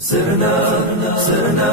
سرنا سرنا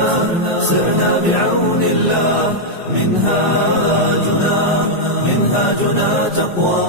سرنا بعون الله منهاجنا منهاجنا تقوى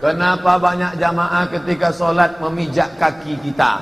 Kenapa banyak jamaah ketika sholat memijak kaki kita?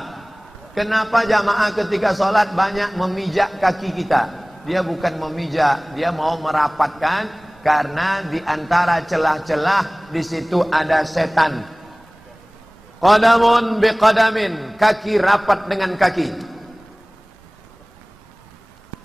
Kenapa jamaah ketika sholat banyak memijak kaki kita? Dia bukan memijak, dia mau merapatkan karena di antara celah-celah di situ ada setan. Qadamun biqadamin, kaki rapat dengan kaki.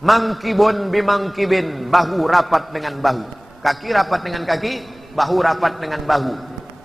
Mangkibun bimangkibin, bahu rapat dengan bahu. Kaki rapat dengan kaki, bahu rapat dengan bahu.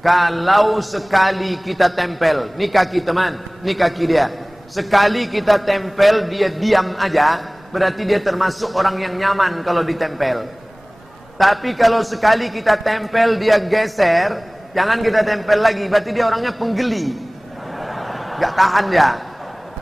Kalau sekali kita tempel, ini kaki teman, ini kaki dia. Sekali kita tempel, dia diam aja, berarti dia termasuk orang yang nyaman kalau ditempel. Tapi kalau sekali kita tempel, dia geser, jangan kita tempel lagi, berarti dia orangnya penggeli. Gak tahan dia.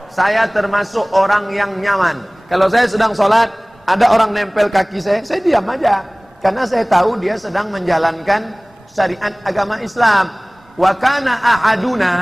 Saya termasuk orang yang nyaman. Kalau saya sedang sholat, ada orang nempel kaki saya, saya diam aja. Karena saya tahu dia sedang menjalankan syariat agama Islam. Wa kana ahaduna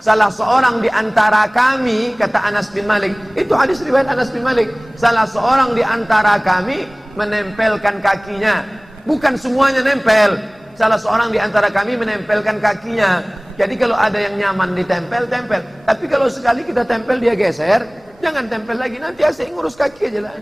salah seorang di antara kami kata Anas bin Malik. Itu hadis riwayat Anas bin Malik. Salah seorang di antara kami menempelkan kakinya. Bukan semuanya nempel Salah seorang di antara kami menempelkan kakinya. Jadi kalau ada yang nyaman ditempel, tempel. Tapi kalau sekali kita tempel dia geser, jangan tempel lagi. Nanti asik ngurus kaki aja lah.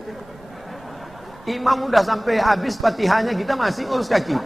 Imam udah sampai habis patihannya, kita masih ngurus kaki.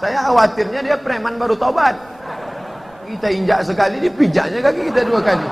Saya khawatirnya dia preman baru tobat. Kita injak sekali, dipijaknya kaki kita dua kali.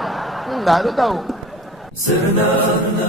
Enggak, lu tahu. سرنا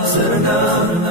سرنا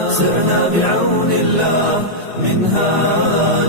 سرنا بعون الله منهاجنا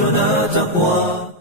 صلاتنا تقوى.